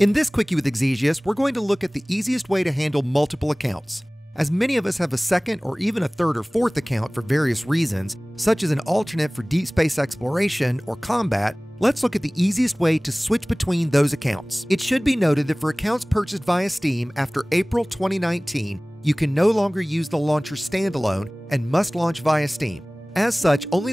In this Quickie with Exigeous, we're going to look at the easiest way to handle multiple accounts. As many of us have a second or even a third or fourth account for various reasons, such as an alternate for deep space exploration or combat, let's look at the easiest way to switch between those accounts. It should be noted that for accounts purchased via Steam after April 2019, you can no longer use the launcher standalone and must launch via Steam. As such, only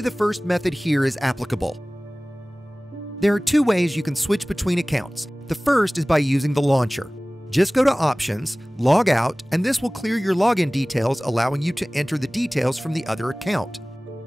the first method here is applicable. There are two ways you can switch between accounts. The first is by using the launcher. Just go to Options, log out, and this will clear your login details, allowing you to enter the details from the other account.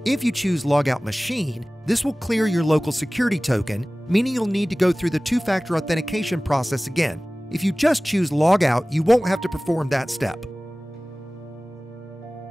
If you choose Logout Machine, this will clear your local security token, meaning you'll need to go through the two-factor authentication process again. If you just choose Logout, you won't have to perform that step.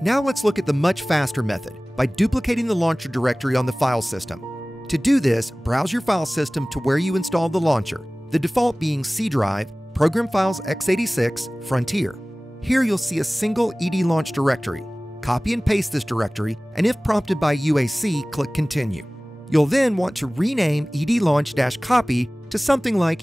Now let's look at the much faster method, by duplicating the launcher directory on the file system. To do this, browse your file system to where you installed the launcher, the default being C drive, Program Files x86, Frontier. Here you'll see a single ED launch directory. Copy and paste this directory, and if prompted by UAC, click Continue. You'll then want to rename edlaunch-copy to something like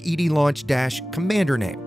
edlaunch-commander name.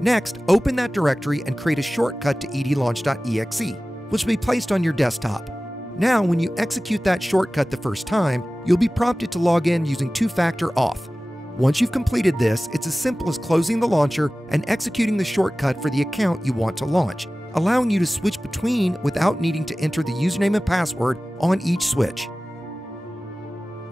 Next, open that directory and create a shortcut to edlaunch.exe, which will be placed on your desktop. Now, when you execute that shortcut the first time, you'll be prompted to log in using two-factor auth. Once you've completed this, it's as simple as closing the launcher and executing the shortcut for the account you want to launch, allowing you to switch between without needing to enter the username and password on each switch.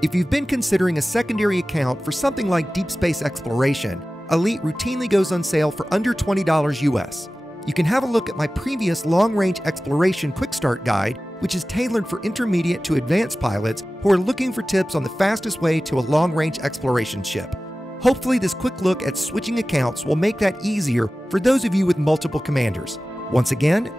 If you've been considering a secondary account for something like deep space exploration, Elite routinely goes on sale for under $20 US. You can have a look at my previous long range exploration quick start guide which is tailored for intermediate to advanced pilots who are looking for tips on the fastest way to a long range exploration ship. Hopefully, this quick look at switching accounts will make that easier for those of you with multiple commanders. Once again,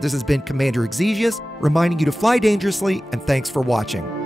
this has been Commander Exigeous, reminding you to fly dangerously, and thanks for watching.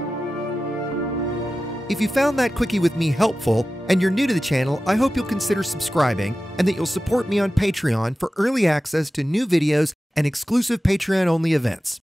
If you found that quickie with me helpful and you're new to the channel, I hope you'll consider subscribing and that you'll support me on Patreon for early access to new videos and exclusive Patreon only events.